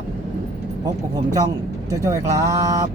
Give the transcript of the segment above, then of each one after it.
บพบกับผมช่องจ้อยๆครับ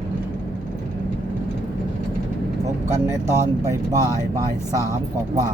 พบกันในตอนบ่ายบ่ายบ่ายสามกว่ากว่า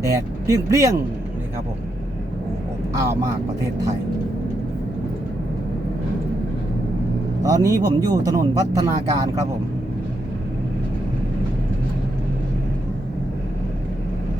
แดดเปรี้ยงเปรี้ยงๆเลยครับผมโอ้อบอ้าวมากประเทศไทย ตอนนี้ผมอยู่ถนนพัฒนาการครับผม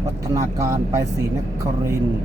พัฒนาการไปศรีนครินทร์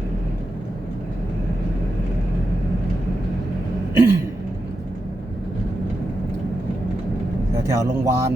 แถวๆโรงพยาบาล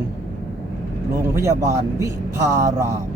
โรงพยาบาลวิภาราม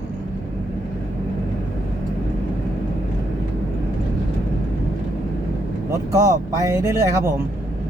รถก็ไปเรื่อยๆครับผม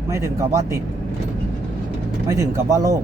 ไม่ถึงกับว่าติด ไม่ถึงกับว่าโล่ง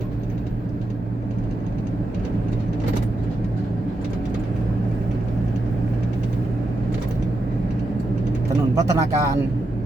ถนนพัฒนาการ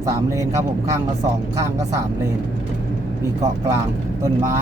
สามเลนครับผมข้างละสองข้างก็สามเลน มีเกาะกลางต้นไม้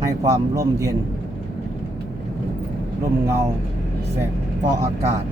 ให้ความร่มเย็น ร่มเงา แสงฟอกอากาศ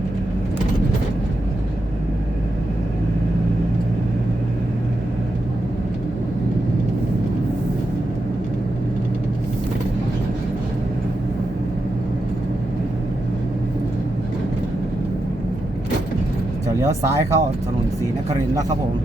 จะเลี้ยวซ้ายเข้าถนนศรีนครินทร์แล้วครับผม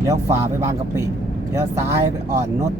เลี้ยวฝ่าไปบางกะปิ เลี้ยวซ้ายไปอ่อนนุช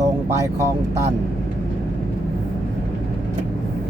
ตรงไปคลองตัน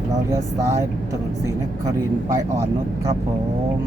เราเลี้ยวซ้ายถนนศรีนครินไปอ่อนนุชครับผม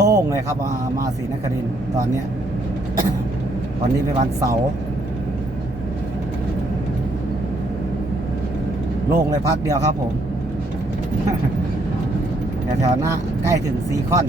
โล่งเลยครับ มามาศรีนครินตอนเนี้ยวันนี้เป็นวันเสาร์โล่งเลยพักเดียวครับผมแถวๆหน้าใกล้ถึงซีคอน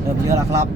เริ่มเยอะแล้วครับ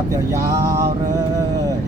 ครับยาวๆเลย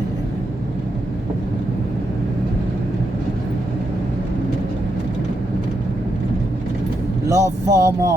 รอฟอร์มอ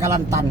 กาลันตัน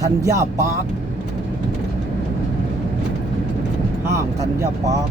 ทันยาปาร์คห้างทันยาปาร์ค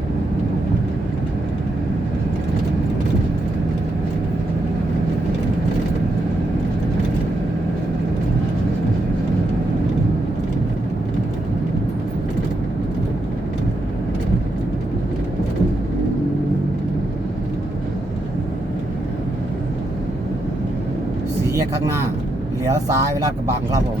ยวซ้ายไปลาดกระบังครับผม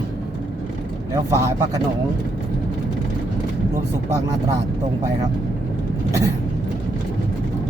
แล้วฝ่ายพระขนงรวมสุขบางนาตราดตรงไปครับ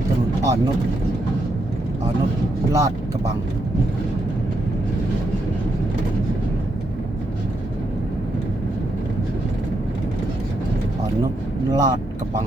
ถนนอ่อนนุชอ่อนนุชลาดกระบังอ่อนนุชลาดกระบัง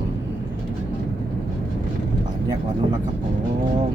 อ่านแยกอ่อนนุชแล้วครับผม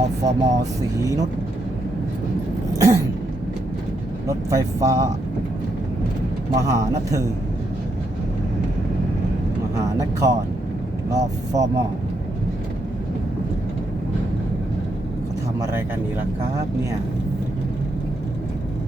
อฟอมสีนุชรถไฟฟ้า มหานเธอมหานครรอฟอมอเขาทำอะไรกันนี่ล่ะครับเนี่ย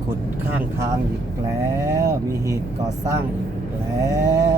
ขุดข้างทางอีกแล้ว มีเหตุก่อสร้างอีกแล้ว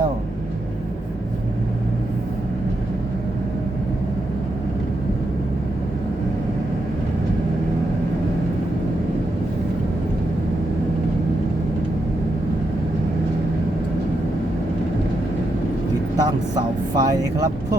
างเสาไฟครับผ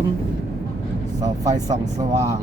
ม เสาไฟส่องสว่าง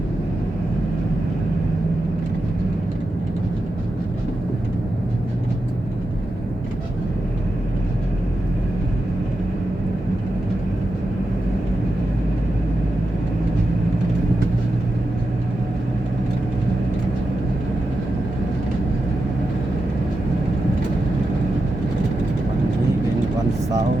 วันนี้เป็น วันเสาร์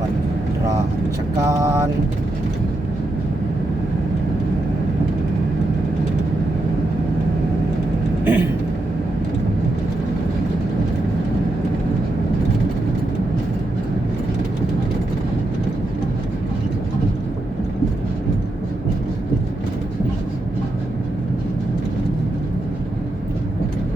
วันราชการ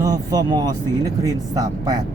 รอฟมอสีนครินสามแปด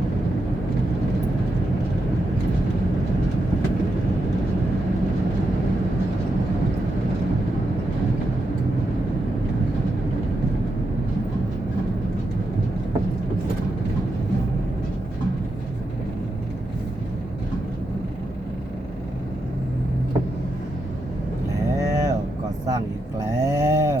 แล้วก็สร้างอีกแล้ว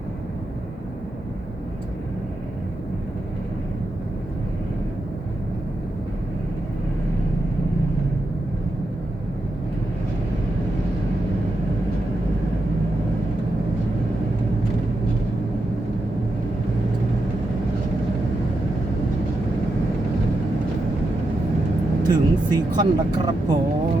ถึงซีคอนแล้วครับผม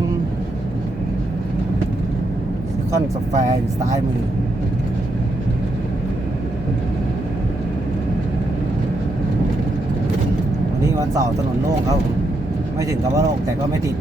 ซีคอนสแฟร์อยู่ซ้ายมือวันนี้วันเสาร์ถนนโล่งครับผมไม่ถึงกับว่าโล่งแต่ก็ไม่ติด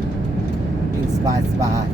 สบายสบาย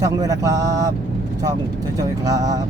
ช่องด้วยนะครับ ช่องช่วยๆครับ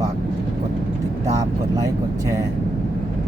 ฝากกดติดตามกดไลค์กดแชร์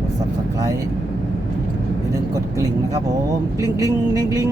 กด subscribe อย่าลืมกดกลิ่งนะครับผมกลิ้งกลิ้งกลิ้งกลิ้ง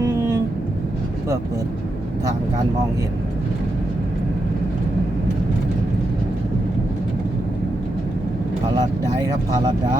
เพื่อเปิดทางการมองเห็นพาราไดซ์ครับพาราได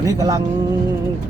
อนนี้กำลัง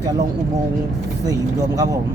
จะลงอุโมงค์สีอุดมครับผม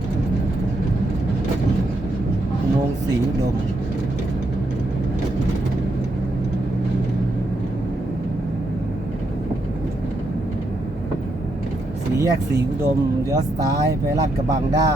อุโมงค์สีอุดมสีแยกสีอุดมเลี้ยวซ้ายไปลาดกระบังได้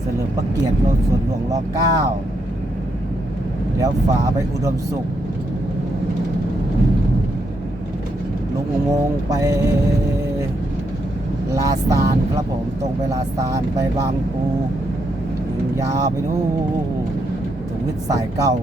เสริมประเกียรติรถส่วนหลวงรอเก้าเลี้ยวฝาไปอุดมสุข ลงอุโมงค์ไป ลาซานครับผมตรงไปลาซานไปบางปูยาวไปนู่นถึงวิทย์สายเก่า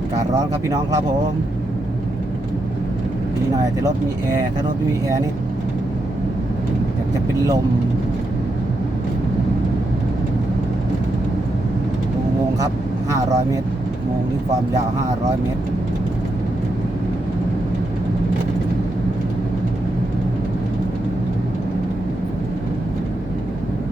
อากาศร้อนครับพี่น้องครับผมดีหน่อยแต่รถมีแอร์ถ้ารถไม่มีแอร์นี่อยากจะเป็นลมอุโมงครับ 500 เมตร โมงนี่ความยาว 500 เมตร ท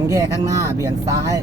างแยกข้างหน้าเบี่ยงซ้าย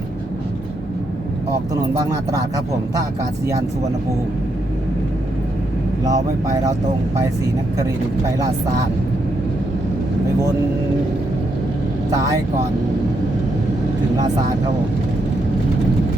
ออกถนนบางนาตราดครับผมท่าอากาศยานสุวรรณภูมิเราไม่ไปเราตรงไปสีนครินไปลาดซานไปวนซ้ายก่อนถึงลาดซานครับผม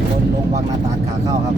วนลงบางนาตราดขาเข้าครับ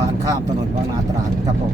ขึ้นสะพานข้ามถนนบางนาตราดครับผม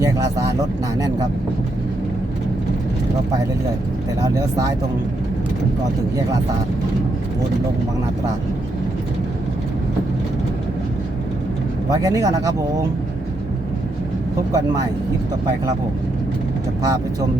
แยกลาซารถหนาแน่นครับก็ไปเรื่อยๆ แต่เราเลี้ยวซ้ายตรงก่อนถึงแยกลาซาวนลงบางนาตราดไว้แค่นี้ก่อนนะครับผม พบกันใหม่คลิปต่อไปครับผม จะพาไปชม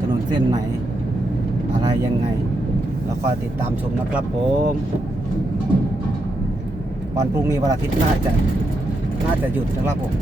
ถนนเส้นไหน อะไรยังไง เราคอยติดตามชมนะครับผมวันพรุ่งนี้วันอาทิตย์น่าจะน่าจะหยุดนะครับผม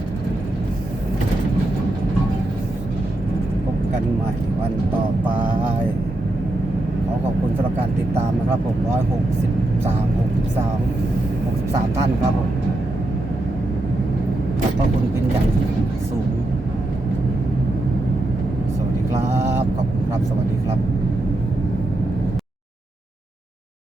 พบกันใหม่วันต่อไป ขอขอบคุณสำหรับการติดตามนะครับผมร้อยหกสิบสามหกสิบสามหกสิบสามท่านครับผม พระคุณเป็นอย่างสูง สวัสดีครับ ขอบคุณครับ สวัสดีครับ